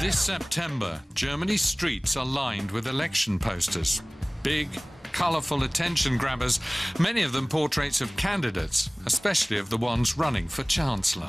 This September, Germany's streets are lined with election posters. Big, colourful attention grabbers, many of them portraits of candidates, especially of the ones running for Chancellor.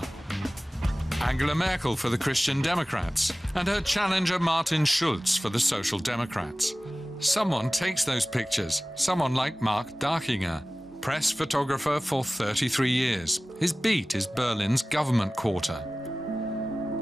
Angela Merkel for the Christian Democrats, and her challenger Martin Schulz for the Social Democrats. Someone takes those pictures, someone like Marc Darchinger, press photographer for 33 years. His beat is Berlin's government quarter.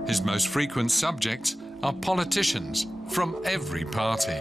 His most frequent subjects are politicians from every party.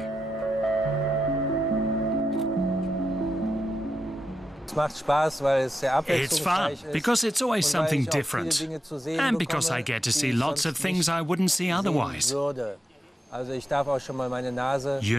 It's fun because it's always something different. And because I get to see lots of things I wouldn't see otherwise. You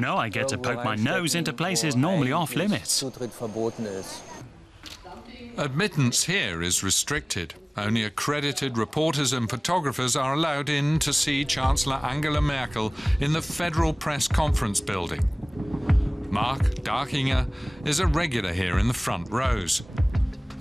know, I get to poke my nose into places normally off limits. Admittance here is restricted. Only accredited reporters and photographers are allowed in to see Chancellor Angela Merkel in the Federal Press Conference building. Marc Darchinger is a regular here in the front rows.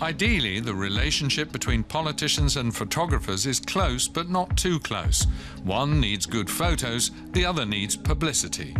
Ideally, the relationship between politicians and photographers is close but not too close. One needs good photos, the other needs publicity.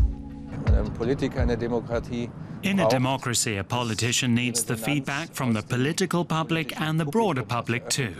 In a democracy, a politician needs the feedback from the political public and the broader public too.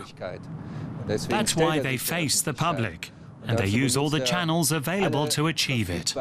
That's why they face the public, and they use all the channels available to achieve it.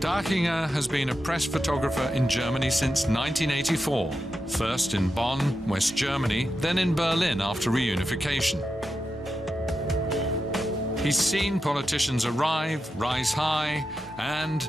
Darchinger has been a press photographer in Germany since 1984, first in Bonn, West Germany, then in Berlin after reunification. He's seen politicians arrive, rise high, and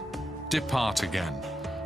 depart again,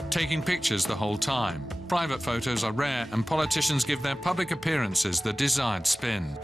taking pictures the whole time. Private photos are rare, and politicians give their public appearances the desired spin.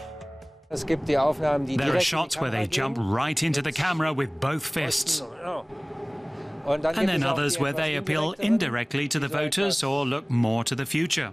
There are shots where they jump right into the camera with both fists. And then others where they appeal indirectly to the voters or look more to the future.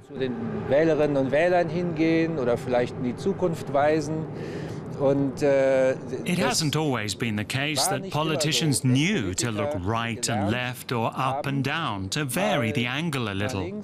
It hasn't always been the case that politicians knew to look right and left or up and down to vary the angle a little.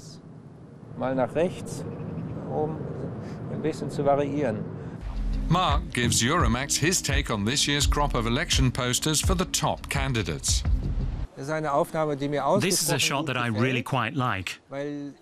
Marc gives Euromaxx his take on this year's crop of election posters for the top candidates. This is a shot that I really quite like,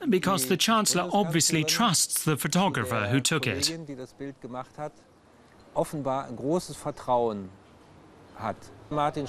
because the Chancellor obviously trusts the photographer who took it.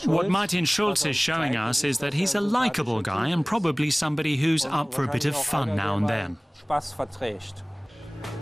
What Martin Schulz is showing us is that he's a likable guy and probably somebody who's up for a bit of fun now and then.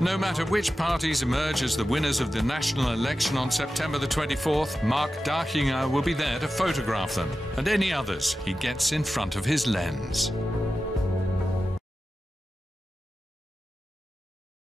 No matter which parties emerge as the winners of the national election on September the 24th, Marc Darchinger will be there to photograph them and any others he gets in front of his lens.